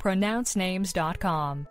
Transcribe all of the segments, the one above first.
pronouncenames.com.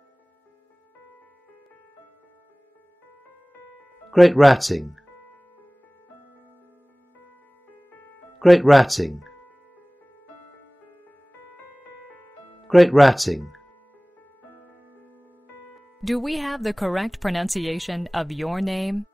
Great ratting. Great ratting. Great ratting. Do we have the correct pronunciation of your name?